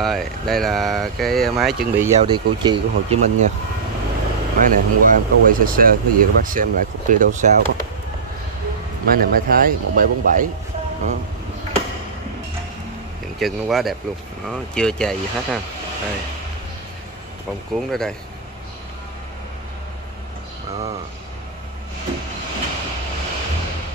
Rồi, đây là cái máy chuẩn bị giao đi Củ Chi của Hồ Chí Minh nha. Máy này hôm qua em có quay sơ sơ, cái gì các bác xem lại cục video sau. Máy này máy Thái 1747. Đó. Hiện chân nó quá đẹp luôn. Nó chưa chày gì hết ha. Đây. Vòng cuốn đó đây. Đó.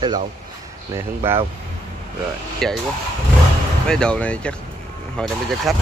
Cái lộn. Này hứng bao. Rồi, chạy quá. Mấy đồ này chắc hồi đem đi cho khách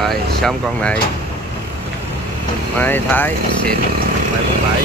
rồi xong con này. Máy thái xịn máy bốn bảy.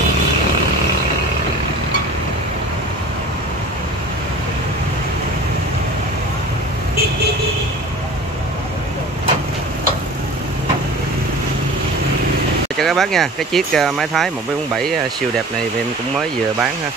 Cho các bác nha. Cái chiếc ờ, máy thái 147 bảy ờ, siêu đẹp này em cũng mới vừa bán ha.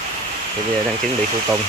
Thì bây giờ đang chuẩn bị phụ tùng.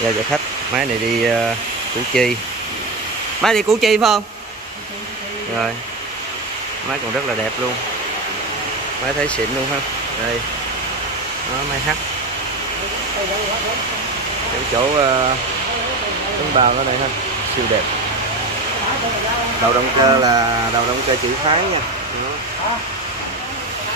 Giao cho khách. Máy này đi uh, củ chi. Máy đi củ chi phải không? Rồi. Máy còn rất là đẹp luôn. Máy thấy xịn luôn ha. Đây. Nó máy hắt. Cái chỗ ờ, bánh bao nó đây ha. Siêu đẹp. Đầu động cơ là đầu động cơ chữ thái nha. Đó.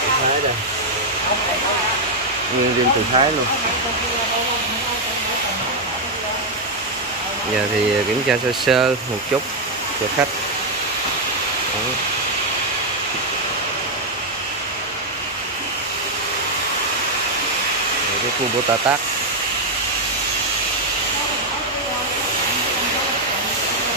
chữ thái đây. Nguyên riêng từ thái luôn. Giờ thì kiểm tra sơ sơ một chút cho khách đó. Rồi cái khu ta tác.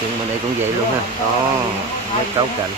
Chuyện bên đây cũng vậy luôn ha. Đó mấy cấu cạnh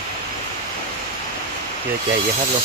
chưa chạy gì hết luôn.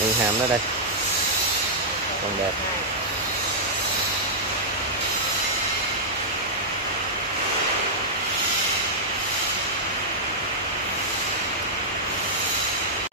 Đây, hàm nó đây. Còn đẹp.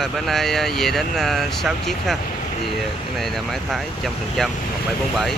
Rồi bên đây à, về đến à, 6 chiếc ha. Thì à, cái này là máy thái, trăm phần trăm 1747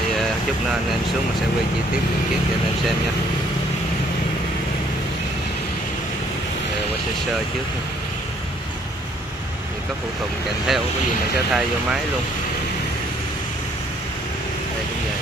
thì chút nữa anh em xuống mình sẽ quay chi tiết những chiếc cho anh em xem nha. Rồi quay sơ sơ trước ha. thì có phụ tùng kèm theo cái gì mình sẽ thay vô máy luôn. Đây, cũng vậy.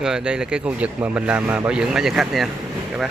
Rồi, đây là cái khu vực mà mình làm bảo dưỡng máy cho khách nha các bác.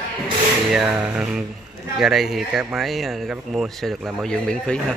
Thì uh, ra đây thì các máy à, các bác mua sẽ được làm bảo dưỡng miễn phí ha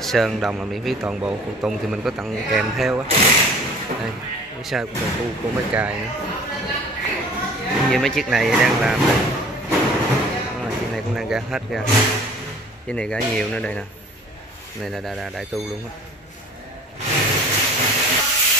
sơn đồng là miễn phí toàn bộ. Phụ tùng thì mình có tặng kèm theo á. Đây cái sơ của khu của máy cài nữa. Như mấy chiếc này đang làm đây. À, chiếc này cũng đang ra hết ra. Chiếc này gã nhiều nữa đây nè. Này là đại, đại, đại tu luôn á.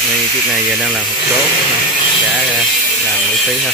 Đây chiếc này giờ đang làm hộp số. Gã ra làm miễn phí ha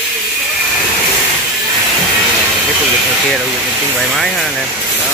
cái khu vực này kia là khu vực trưng bày máy ha anh em. Đó.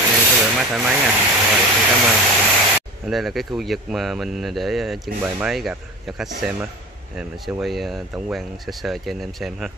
Anh em có loại máy thoải mái nha. Rồi xin cảm ơn. Đây là cái khu vực mà mình để trưng bày máy gạch cho khách xem á. Mình sẽ quay tổng quan sơ sơ cho anh em xem ha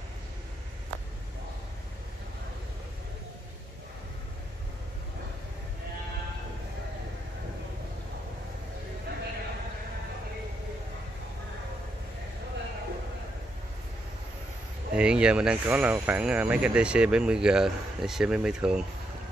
hiện giờ mình đang có là khoảng à, mấy cái DC 70G DC 70 thường,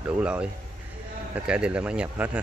đủ loại. Tất cả đều là máy nhập hết ha.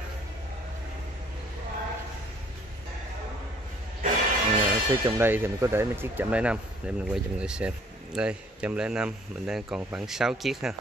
Ừ, ở phía trong đây thì mình có để mấy chiếc chậm lẻ năm, để mình quay cho mọi người xem. Đây chậm lẻ năm, mình đang còn khoảng 6 chiếc ha.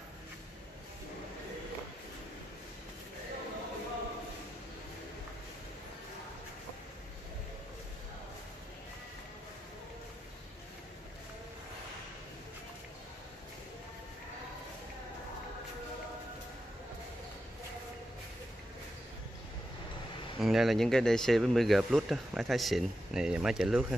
Ừ, đây là những cái DC với 10G Plus đó, máy thái xịn. Này máy chạy nước ha.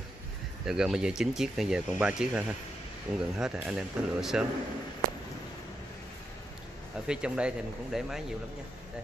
Được gần bây giờ 9 chiếc bây giờ còn 3 chiếc thôi ha. Cũng gần hết rồi anh em tới lựa sớm. Ở phía trong đây thì mình cũng để máy nhiều lắm nha đây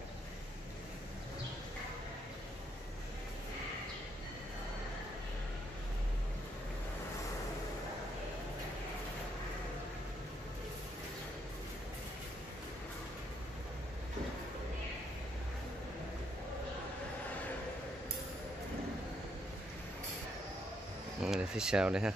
Đây, phía sau đây ha.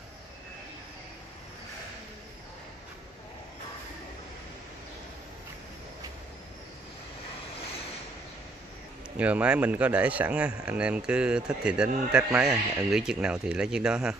Nhờ máy mình có để sẵn ha. Anh em cứ thích thì đến test máy à, nghĩ chiếc nào thì lấy chiếc đó ha.